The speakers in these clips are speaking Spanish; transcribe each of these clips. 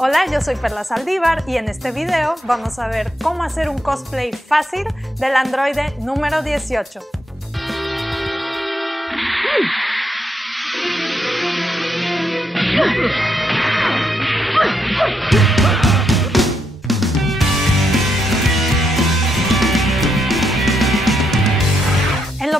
Hola, yo soy Perla Saldívar y en este video vamos a ver cómo hacer un cosplay fácil del androide número 18.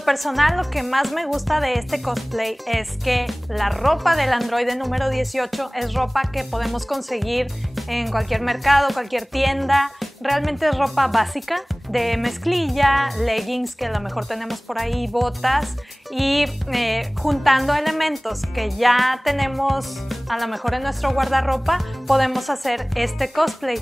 Personal, lo que más me gusta de este cosplay es que la ropa del androide número 18 es ropa que podemos conseguir en cualquier mercado, cualquier tienda. Realmente es ropa básica de mezclilla, leggings que a lo mejor tenemos por ahí, botas y eh, juntando elementos que ya tenemos a lo mejor en nuestro guardarropa podemos hacer este cosplay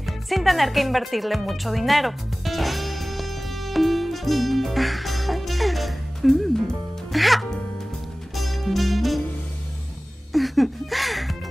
sin tener que invertirle mucho dinero.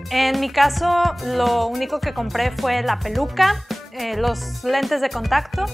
En mi caso, lo único que compré fue la peluca, eh, los lentes de contacto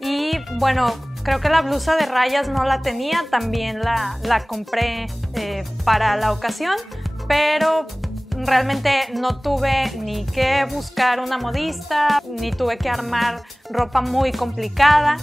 y bueno, creo que la blusa de rayas no la tenía, también la, compré eh, para la ocasión, pero realmente no tuve ni que buscar una modista, ni tuve que armar ropa muy complicada.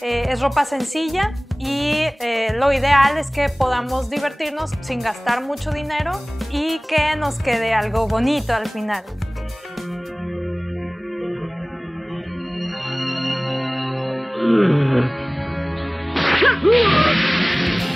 Eh, es ropa sencilla y eh, lo ideal es que podamos divertirnos sin gastar mucho dinero y que nos quede algo bonito al final.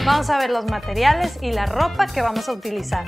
Vamos a ver los materiales y la ropa que vamos a utilizar.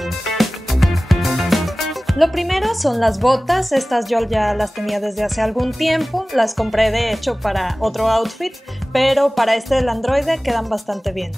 Lo primero son las botas, estas yo ya las tenía desde hace algún tiempo, las compré de hecho para otro outfit, pero para este del androide quedan bastante bien.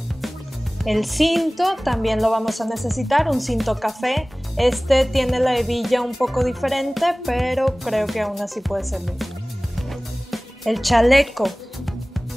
El cinto también lo vamos a necesitar, un cinto café. Este tiene la hebilla un poco diferente, pero creo que aún así puede servir. El chaleco,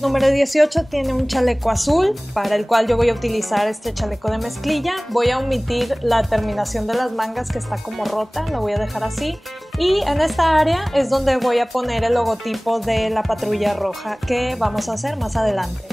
Número 18 tiene un chaleco azul para el cual yo voy a utilizar este chaleco de mezclilla. Voy a omitir la terminación de las mangas que está como rota, lo voy a dejar así. Y en esta área es donde voy a poner el logotipo de la patrulla roja que vamos a hacer más adelante.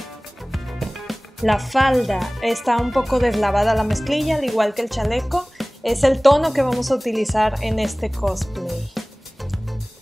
La falda está un poco deslavada la mezclilla, al igual que el chaleco. Es el tono que vamos a utilizar en este cosplay.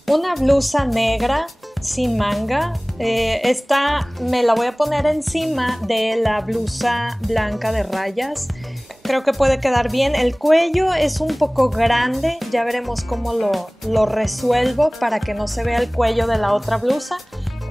Una blusa negra sin manga. Eh, esta me la voy a poner encima de la blusa blanca de rayas. Creo que puede quedar bien. El cuello es un poco grande. Ya veremos cómo lo, resuelvo para que no se vea el cuello de la otra blusa.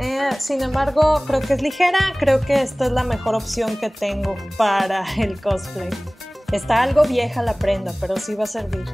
Eh, sin embargo, creo que es ligera. Creo que esta es la mejor opción que tengo para el cosplay. Está algo vieja la prenda, pero sí va a servir.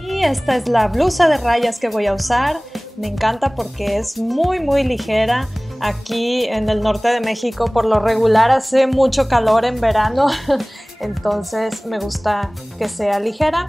Y esta es la blusa de rayas que voy a usar. Me encanta porque es muy muy ligera. Aquí en el norte de México por lo regular hace mucho calor en verano, entonces me gusta que sea ligera.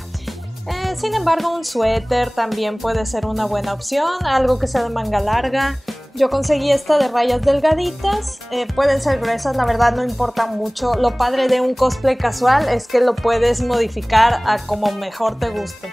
Eh, sin embargo, un suéter también puede ser una buena opción, algo que sea de manga larga. Yo conseguí esta de rayas delgaditas, eh, pueden ser gruesas, la verdad no importa mucho. Lo padre de un cosplay casual es que lo puedes modificar a como mejor te guste.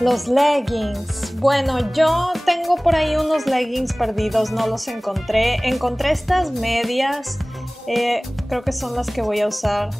Los leggings. Bueno, yo tengo por ahí unos leggings perdidos, no los encontré. Encontré estas medias, eh, creo que son las que voy a usar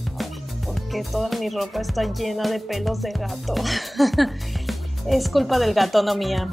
porque toda mi ropa está llena de pelos de gato. es culpa del gato, no mía.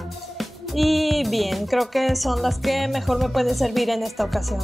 Y bien, creo que son las que mejor me pueden servir en esta ocasión.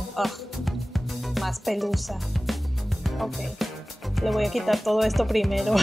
más pelusa. Ok, le voy a quitar todo esto primero.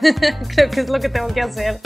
creo que es lo que tengo que hacer.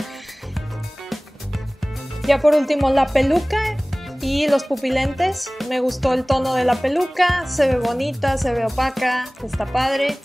Ya por último la peluca y los pupilentes. Me gustó el tono de la peluca, se ve bonita, se ve opaca, está padre.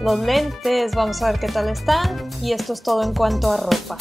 Los lentes, vamos a ver qué tal están. Y esto es todo en cuanto a ropa.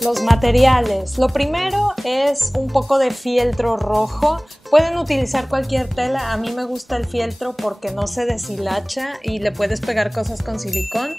Los materiales. Lo primero es un poco de fieltro rojo. Pueden utilizar cualquier tela. A mí me gusta el fieltro porque no se deshilacha y le puedes pegar cosas con silicón.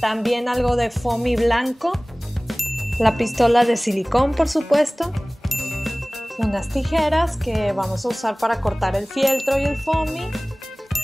También algo de foamy blanco la pistola de silicón por supuesto, unas tijeras que vamos a usar para cortar el fieltro y el foamy,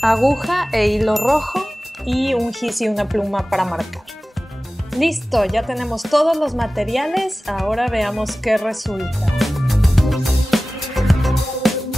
aguja e hilo rojo y un gis y una pluma para marcar. Listo, ya tenemos todos los materiales, ahora veamos qué resulta.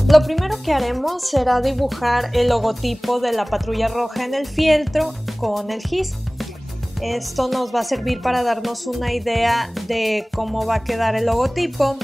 Lo primero que haremos será dibujar el logotipo de la patrulla roja en el fieltro con el gis. Esto nos va a servir para darnos una idea de cómo va a quedar el logotipo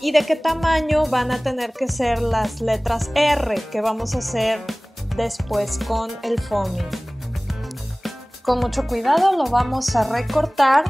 y de qué tamaño van a tener que ser las letras R que vamos a hacer después con el foamy. Con mucho cuidado lo vamos a recortar.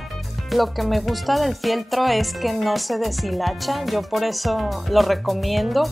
Lo que me gusta del fieltro es que no se deshilacha, yo por eso lo recomiendo.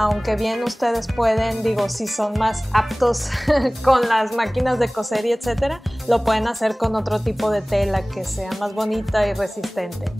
Aunque bien ustedes pueden, digo, si son más aptos con las máquinas de coser y etcétera, lo pueden hacer con otro tipo de tela que sea más bonita y resistente.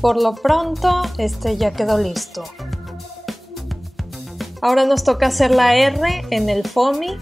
Por lo pronto, este ya quedó listo. Ahora nos toca hacer la R en el foamy.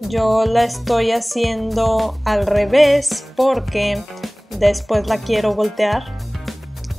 Yo la estoy haciendo al revés porque después la quiero voltear.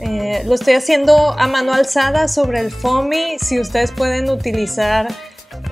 Eh, lo estoy haciendo a mano alzada sobre el foamy. Si ustedes pueden utilizar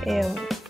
eh,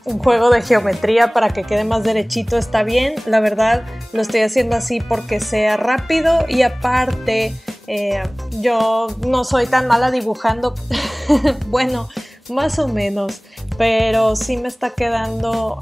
un juego de geometría para que quede más derechito está bien. La verdad lo estoy haciendo así porque sea rápido y aparte eh, yo no soy tan mala dibujando, bueno, más o menos, pero sí me está quedando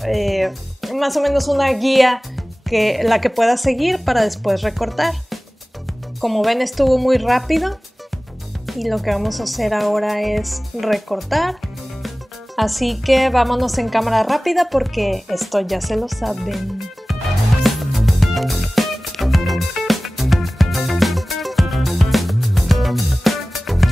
más o menos una guía que la que pueda seguir para después recortar. Como ven estuvo muy rápido y lo que vamos a hacer ahora es recortar. Así que vámonos en cámara rápida porque esto ya se lo saben.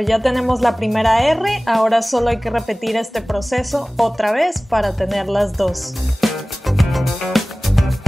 Ya tenemos la primera R, ahora solo hay que repetir este proceso otra vez para tener las dos.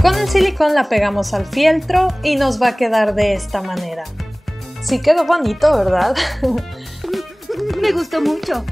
Con el silicón la pegamos al fieltro y nos va a quedar de esta manera. Sí quedó bonito, ¿verdad? Me gustó mucho.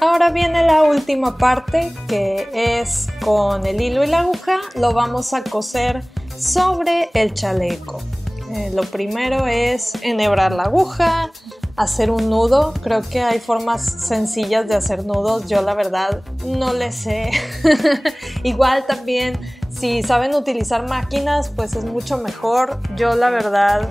Ahora viene la última parte que es con el hilo y la aguja lo vamos a coser sobre el chaleco. Eh, lo primero es enhebrar la aguja, hacer un nudo. Creo que hay formas sencillas de hacer nudos. Yo la verdad no le sé. Igual también si saben utilizar máquinas pues es mucho mejor. Yo la verdad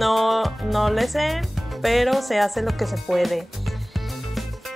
no, no le sé, pero se hace lo que se puede.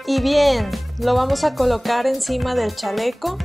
Y bien, lo vamos a colocar encima del chaleco.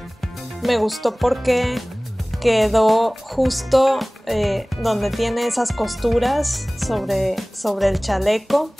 Me gustó porque quedó justo eh, donde tiene esas costuras sobre, sobre el chaleco,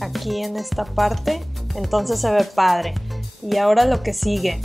aquí en esta parte, entonces se ve padre. Y ahora lo que sigue.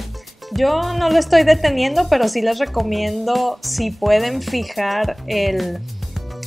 Yo no lo estoy deteniendo, pero sí les recomiendo si pueden fijar el,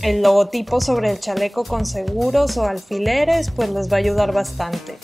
el logotipo sobre el chaleco con seguros o alfileres, pues les va a ayudar bastante.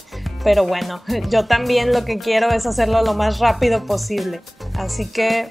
Pero bueno, yo también lo que quiero es hacerlo lo más rápido posible. Así que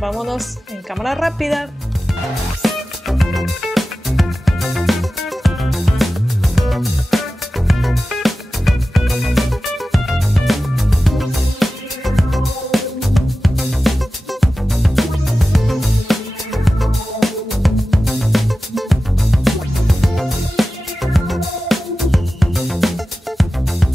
vámonos en cámara rápida.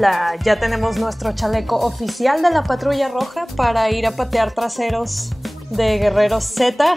Ya tenemos nuestro chaleco oficial de la patrulla roja para ir a patear traseros de guerreros Z.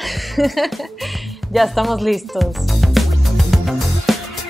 ya estamos listos.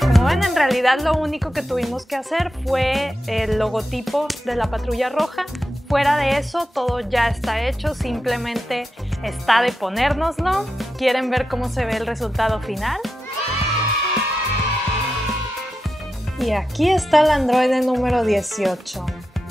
Como ven, en realidad lo único que tuvimos que hacer fue el logotipo de la patrulla roja. Fuera de eso, todo ya está hecho, simplemente está de ponérnoslo. ¿Quieren ver cómo se ve el resultado final? Y aquí está el androide número 18.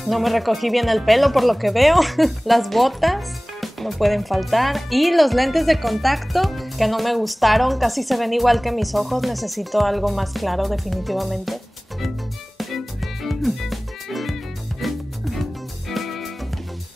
No me recogí bien el pelo por lo que veo. Las botas no pueden faltar. Y los lentes de contacto que no me gustaron. Casi se ven igual que mis ojos. Necesito algo más claro definitivamente.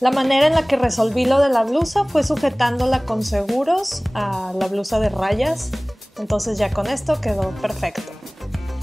La manera en la que resolví lo de la blusa fue sujetándola con seguros a la blusa de rayas. Entonces ya con esto quedó perfecto.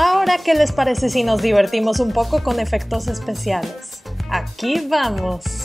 Ahora, ¿qué les parece si nos divertimos un poco con efectos especiales? Aquí vamos.